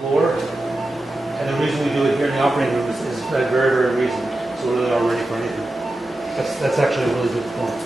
floor. And the reason we do it here in the operating room is, is for that very, very reason. So we're really not ready for anything. That's, that's actually a really good point.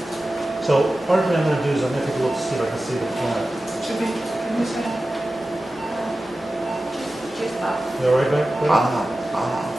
So part of what I'm gonna do is I'm gonna take a look to see if I can see the plan. Should be. can we say? Juice box. You all right, back? buddy? Ah, ah.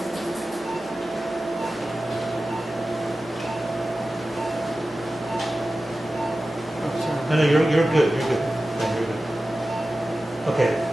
Oh, sorry. No, no, you're, you're good, you're good. Ben, you're good. Okay.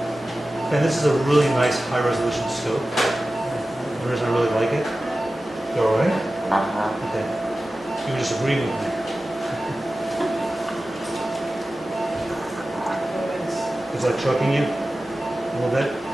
Ben, this is a really nice high resolution scope. The reason I really like it. You all right? Uh-huh. Okay. You just agree with me. Is that choking you a little bit?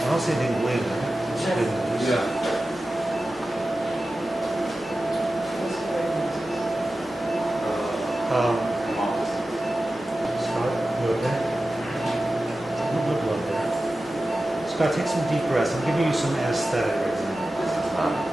I don't see bleeding. It's. Um, Scott, you okay? There. Scott, take some deep breaths. I'm giving you some anesthetic right now.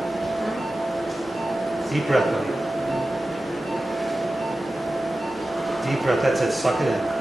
Deep breath, buddy. Deep breath. That's it. Suck it in.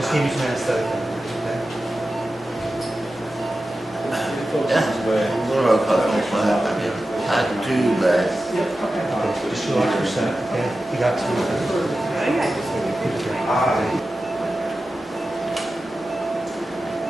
Just gave you some anesthetic. Okay. What about that? Two Just for a okay? You got to.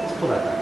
Let's pull that back.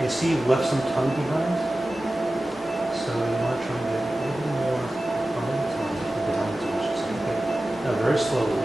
You see you've left some tongue behind? So you want to try and get a little more tongue, or behind the tongue, I should say. Okay. Now, very slowly.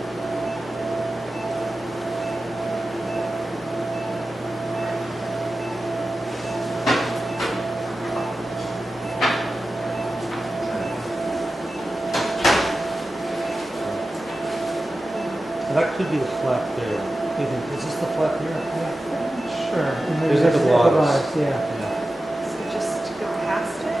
That could be the flap there. Think? Is this the flap here? Sure. and There's like a that's glottis. glottis, Yeah. Yeah. So just go past it?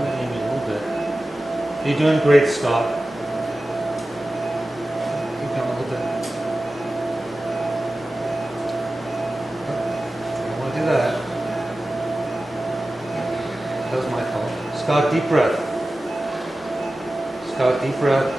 Maybe a little bit. You're doing great, Scott. Keep going a little bit. Oh, I don't want to do that. That was my fault. Scott, deep breath. Scott, deep breath.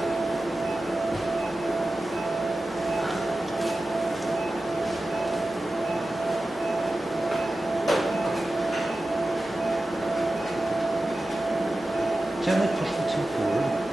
Gently push the tube forward.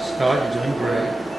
Scott, you're doing great.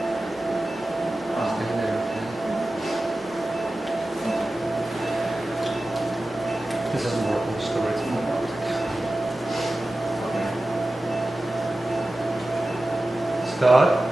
Scott,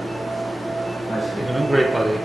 you're doing great, buddy.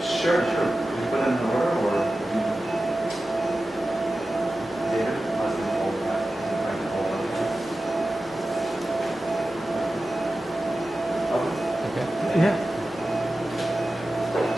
Sure, sure. Can you put it in order or? David, must be hold that. I can hold it. Okay. Okay. Yeah.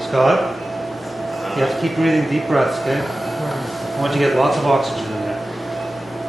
Scott, you have to keep breathing deep breaths, okay? I want you to get lots of oxygen in there.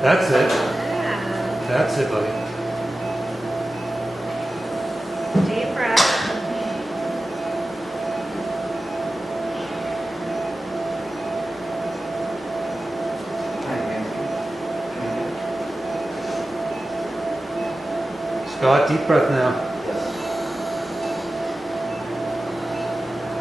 That's it. Yeah. That's it, buddy. Deep breath. Scott, deep breath now. Yes.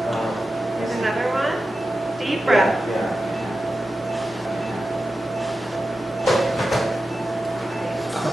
Um, another one. Deep breath. Yeah. Okay,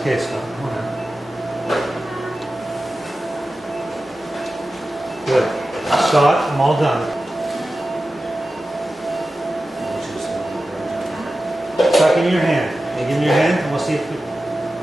Scott, hold on. Good. Scott, I'm all done. Give me your hand. You give me your hand and we'll see if we,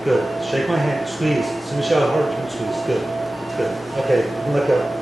good. Shake my hand, squeeze. See Michelle, hard to squeeze. Good, good. Okay, you let go.